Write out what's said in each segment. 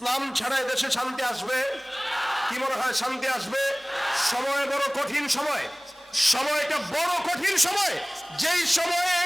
ইসলাম ছাড়া দেশে শান্তি আসবে? কি মনে হয় শান্তি আসবে? সময় বড় কঠিন সময়। সময়টা বড় কঠিন সময়। যেই সময়ে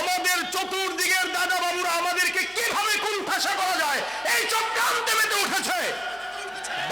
আমাদের চতুর্দিকের দাদা বাবুরা আমাদেরকে কীভাবে কুণ্ঠাসা করা যায়, এই চক্রান্তে মেতে উঠেছে।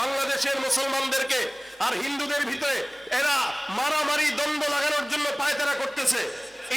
বাংলাদেশের মুসলমানদেরকে আর হিন্দুদের ভিতরে এরা মারামারি, দ্বন্দ্ব লাগানোর জন্য পায়তারা করতেছে।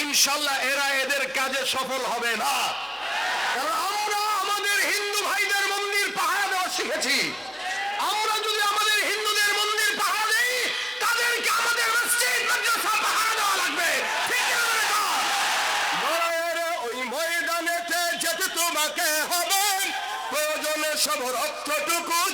ইনশাল্লাহ এরা এদের কাজে সফল হবে না কারণ আমরা আমাদের হিন্দু ভাইদের মন্দির পাহারা দেওয়া শিখেছি। আমরা যদি আমাদের হিন্দুদের মন্দির পাহারা দেই, তাদেরকে আমাদের মসজিদ, মাদ্রাসা দেওয়া লাগবে।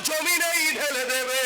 জমিনেই ঢেলে দেবে।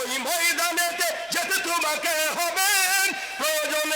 ওই ময়দানেতে যেতে তোমাকে হবে।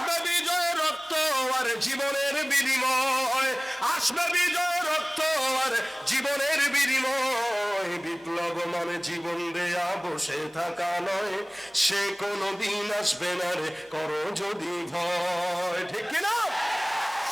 আসবে বিজয় রক্ত আর জীবনের বিনিময়। আসবে বিজয় রক্ত আর জীবনের বিনিময়। বিপ্লব মানে জীবন দেয়া, বসে থাকা নয়। সে কোনো দিন আসবে না রে, করো যদি ভয়। ঠিক কিনা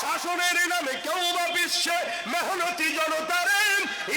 শাসনের নামে কেউ বা বিশ্বে মেহনতি জনতারে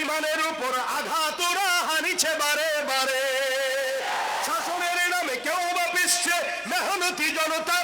ইমানের উপর আঘাত ওরা হানিছে বারে বারে। শাসনের নামে কেউ বা বিশ্বে মেহনতি জনতারে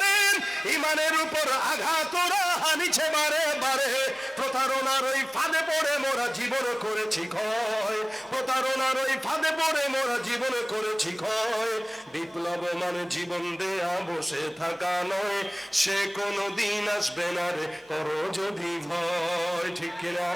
ইমানের উপর আঘাত ওরা হানিছে বারে বারে। প্রতারণার ওই ফাঁদে পড়ে মোরা জীবন করেছি ক্ষয়। প্রতারণার ওই ফাঁদে পড়ে মোরা জীবন করেছি ক্ষয়। বিপ্লব মানে জীবন দেয়া বসে থাকা নয়, সে কোনো দিন আসবে না রে, করো যদি ভয়। ঠিক কিনা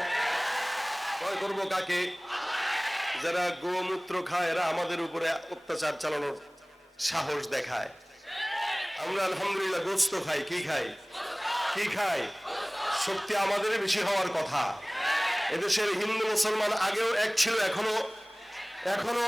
ভয় করব কাকে? যারা গোমূত্র খায়, এরা আমাদের উপরে অত্যাচার চালানোর সাহস দেখায়। আমরা আলহামদুলিল্লাহ গোস্ত খাই, কি খাই? কি খাই? শক্তি আমাদের বেশি হওয়ার কথা। এদেশের হিন্দু মুসলমান আগেও এক ছিল, এখনও এখনও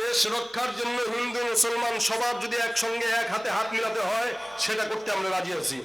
দেশ রক্ষার জন্য হিন্দু মুসলমান সবার যদি একসঙ্গে এক হাতে হাত মিলাতে হয়, সেটা করতে আমরা রাজি আছি।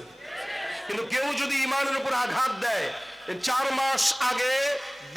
কিন্তু কেউ যদি ইমানের উপর আঘাত দেয় চার মাস আগে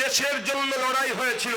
দেশের জন্য লড়াই হয়েছিল।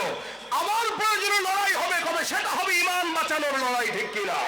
আমার প্রয়োজনে লড়াই হবে, কবে সেটা হবে ইমান বাঁচানোর লড়াই, ঠিক কিনা?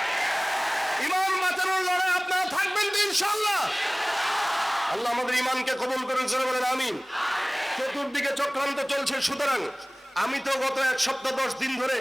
ইমান বাঁচানোর লড়াই আপনারা থাকবেন তো ইনশাল্লাহ আল্লাহ আমাদের ইমানকে কবল করেন, জোরে বলেন, আমিন। চতুর্দিকে চক্রান্ত চলছে, সুতরাং আমি তো গত এক সপ্তাহ দশ দিন ধরে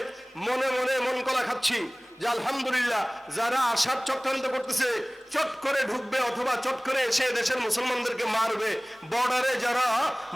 মনে মনে মন কলা খাচ্ছি। যে আলহামদুলিল্লাহ, যারা আশার চক্রান্ত করতেছে, চট করে ঢুকবে অথবা চট করে এসে দেশের মুসলমানদেরকে মারবে। বর্ডারে যারা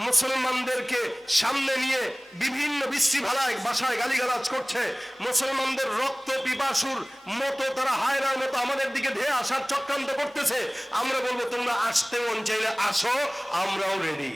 মুসলমানদেরকে সামনে নিয়ে বিভিন্ন বিশ্রী ভালায়, বাসায় গালিগালাজ করছে, মুসলমানদের রক্ত, পিপাসুর মতো তারা হায়রার মতো আমাদের দিকে ধেয়ে আসার চক্রান্ত করতেছে। আমরা বলব, তোমরা আসতে মন চাইলে আসো, আমরাও রেডি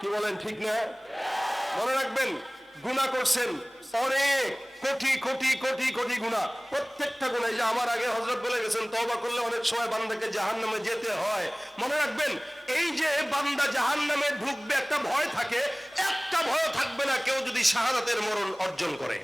কি বলেন, ঠিক না? মনে রাখবেন গুণা করছেন অনেক। কোটি কোটি কোটি কোটি গুণা। প্রত্যেকটা গুণা, এই যে আমার আগে হজরত বলে গেছেন তবা করলে অনেক সময় বান্দাকে জাহান নামে যেতে হয়। মনে রাখবেন, এই যে বান্দা জাহান নামে ঢুকবে একটা ভয় থাকে, একটা ভয় থাকবে না কেউ যদি শাহাদাতের মরণ অর্জন করে।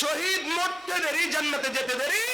শহীদ মরতে দেরি, জান্নাতে যেতে দেরি।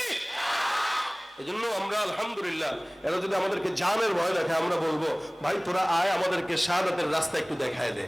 এই জন্য আমরা আলহামদুলিল্লাহ, এরা যদি আমাদেরকে জানের ভয় দেখে আমরা বলব, ভাই, তোরা আয় আমাদেরকে শাহাদাতের রাস্তা একটু দেখায় দে।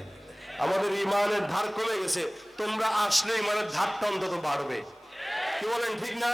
আমাদের ইমানের ধার কমে গেছে। তোমরা আসলে ইমানের ধারটা অন্তত বাড়বে। কি বলেন, ঠিক না?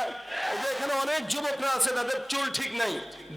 এই যে এখানে অনেক যুবকরা আছে, তাদের চুল ঠিক নাই,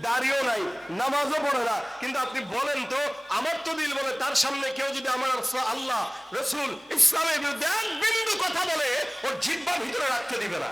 দাড়িও নাই, নামাজও পড়ে না। কিন্তু আপনি বলেন তো, আমার তো দিল বলে, তার সামনে কেউ যদি আমার আল্লাহ, রসুল, ইসলামের বিরুদ্ধে এক বিন্দু কথা বলে, ওর জিব্বা ভিতরে রাখতে দিবে না।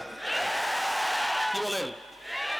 কি বলেন?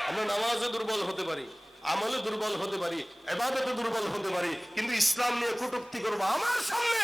আমরা নামাজে দুর্বল হতে পারি আমলে দুর্বল হতে পারি এবাদতে দুর্বল হতে পারি, কিন্তু ইসলাম নিয়ে কটুক্তি করব আমার সামনে?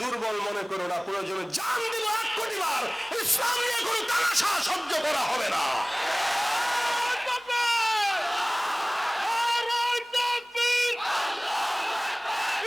দুর্বল মনে করো না, প্রয়োজনে জান দিব এক কোটিবার ইসলাম নিয়ে কোনো তামাশা সহ্য করা হবে না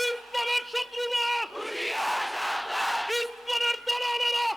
ইসলামের শত্রুরা ইসলামের দালালেরা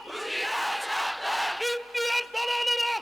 ইন্ডিয়ার দালালেরা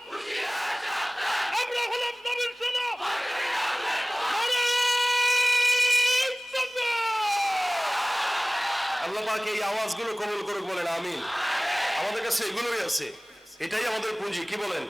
আমরা হলাম নবীর সেনা আল্লাহ পাক এই আওয়াজগুলো কবল করুক বলেন, আমিন। আমাদের কাছে এগুলোই আছে। এটাই আমাদের পুঁজি, কি বলেন?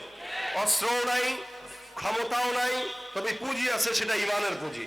অস্ত্রও নাই, ক্ষমতাও নাই, তবে পুঁজি আছে, সেটা ইমানের পুঁজি।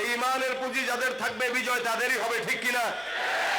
এই ইমানের পুঁজি যাদের থাকবে, বিজয় তাদেরই হবে, ঠিক কিনা?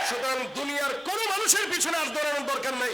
সুতরাং দুনিয়ার কোনো মানুষের পিছনে আর দৌড়ানোর দরকার নেই।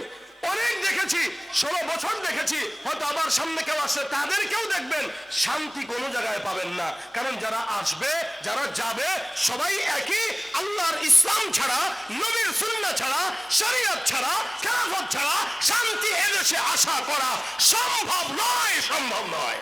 অনেক দেখেছি, ষোলো বছর দেখেছি, হয়তো আবার সামনে কেউ আসে তাদেরকেও দেখবেন। শান্তি কোনো জায়গায় পাবেন না। কারণ যারা আসবে, যারা যাবে, সবাই একই। আল্লাহর ইসলাম ছাড়া, নবীর সুন্নাহ ছাড়া, শরীয়ত ছাড়া, খেলাফত ছাড়া, শান্তি এদেশে আশা করা সম্ভব নয় সম্ভব নয়।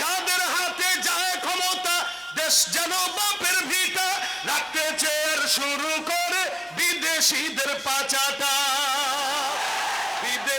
যাদের হাতে যায় ক্ষমতা, দেশ যেন বাপের ভিটা রাখতে চেয়ার শুরু করে বিদেশিদের পাচাটা।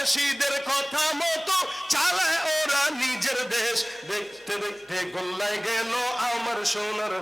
বিদেশিদের কথা মতো চালায় ওরা নিজের দেশ। দেখতে দেখতে গোল্লায় গেল আমার সোনার।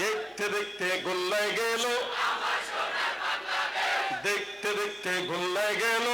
দেখতে দেখতে গোল্লায় গেল দেখতে দেখতে গোল্লায় গেল।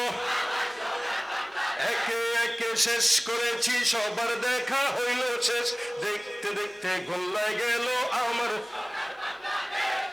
একে একে শেষ করেছি, সবার দেখা হইল শেষ। দেখতে দেখতে গোল্লায় গেল আমার।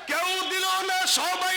কেউ দিল না সবাই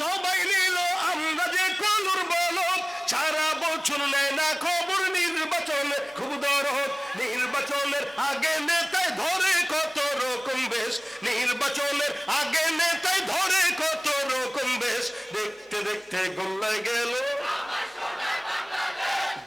সবাই নিল, আমরা যে কলুর বলদ সারা বছর নেয় না খবর নির্বাচনে, খুব দরদ। নির্বাচনের আগে নেতায় ধরে কত রকম বেশ। নির্বাচনের আগে নেতায় ধরে কত রকম বেশ। দেখতে দেখতে গোল্লায় গেল।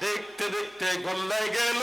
দেখতে দেখতে গোল্লায় গেল।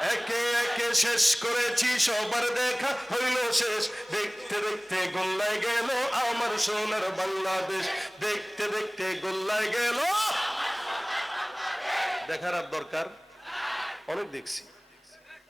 একে একে শেষ করেছি, সবার দেখা হইল শেষ। দেখতে দেখতে গোল্লায় গেল আমার সোনার বাংলাদেশ। দেখতে দেখতে গোল্লায় গেল। দেখার আর দরকার? অনেক দেখছি।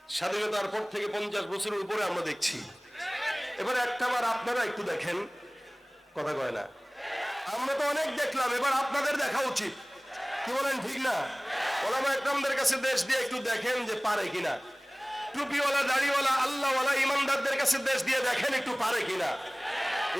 স্বাধীনতার পর থেকে পঞ্চাশ বছরের উপরে আমরা দেখছি। এবার একটা বার আপনারা একটু দেখেন। কথা কয় না। আমরা তো অনেক দেখলাম, এবার আপনাদের দেখা উচিত। কি বলেন, ঠিক না? ওলামা কাছে দেশ দিয়ে একটু দেখেন যে পারে কিনা। টুপিওয়ালা, দাড়িওয়ালা, আল্লাহওয়ালা, ইমানদারদের কাছে দেশ দিয়ে দেখেন একটু পারে কিনা।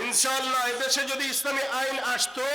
ইনশাআল্লাহ, এদেশে যদি ইসলামী আইন আসতো,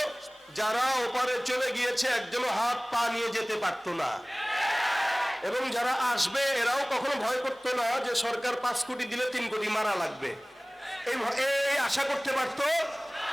যারা ওপারে চলে গিয়েছে হাত পা নিয়ে যেতে পারতো না। এবং যারা আসবে, এরাও কখনো ভয় করতো না যে সরকার পাঁচ কোটি দিলে তিন কোটি মারা লাগবে। এই আশা করতে পারতো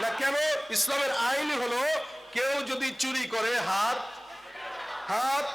না কেন? ইসলামের আইন হলো, কেউ যদি চুরি করে হাত হাত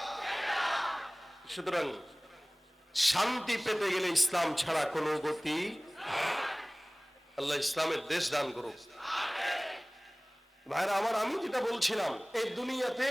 সুতরাং শান্তি পেতে গেলে ইসলাম ছাড়া কোনো গতি আল্লাহ ইসলামের দেশ দান করুক। ভাইরা, আমার আমি যেটা বলছিলাম, এই দুনিয়াতে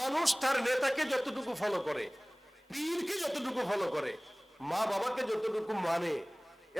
মানুষ তার নেতাকে যতটুকু ফলো করে, পীরকে যতটুকু ফলো করে, মা বাবাকে যতটুকু মানে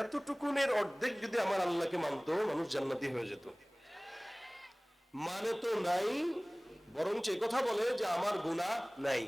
এতটুকু এতটুকুনের অর্ধেক যদি আমার আল্লাহকে মানতো, মানুষ জান্নাতি হয়ে যেত। মানে তো নাই, বরঞ্চ কথা বলে যে আমার গুণা নাই।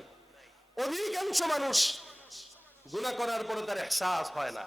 অধিকাংশ মানুষ গুণা করার পরে তার এহসাস হয় না।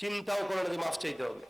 চিন্তাও করে না মাফ চাইতে হবে।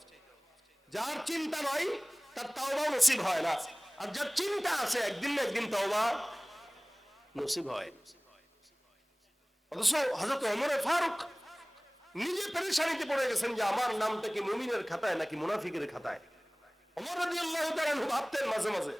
যার চিন্তা নয় তার তাওবাও নসিব হয় না। আর যার চিন্তা আছে, একদিন না একদিন তাওবা নসিব হয়। অথচ হজরত ফারুক নিজে পড়ে গেছেন যে আমার নামটা কি মুমিনের খাতায় নাকি মুনাফিকের খাতায়? তাআলা আনহু ভাবতেন মাঝে মাঝে,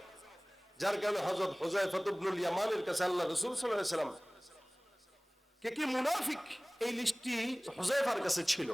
যার কারণে হযরত হুযায়ফা ইবনুল ইয়ামানের কাছে আল্লাহ রাসূল আলাইহি সাল্লাম কে কি মুনাফিক? এই লিস্টটি হুযায়ফার কাছে ছিল।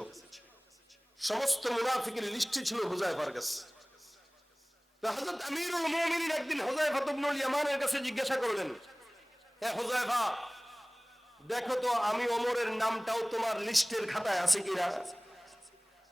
সমস্ত মুনাফিকের লিস্টটি ছিল হুযায়ফার কাছে। হযরত আমিরুল মুমিনিন একদিন ইবনুল ইয়ামানের কাছে জিজ্ঞাসা করলেন হে হুযায়ফা দেখো তো আমি ওমরের নামটাও তোমার লিস্টের খাতায় আছে কিনা?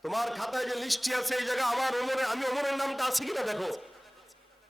তোমার খাতায় যে লিস্টটি আছে এই জায়গায় আমার ওমরের আমি ওমরের নামটা আছে কিনা দেখো।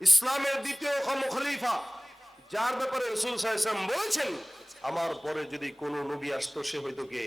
ইসলামের দ্বিতীয় খলিফা, যার ব্যাপারে রসুল সাহেব বলছেন আমার পরে যদি কোন নবী আসতো, সে হয়তো কে?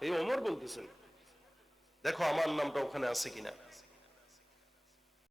এই অমর বলতেছেন। দেখো, আমার নামটা ওখানে আছে কিনা?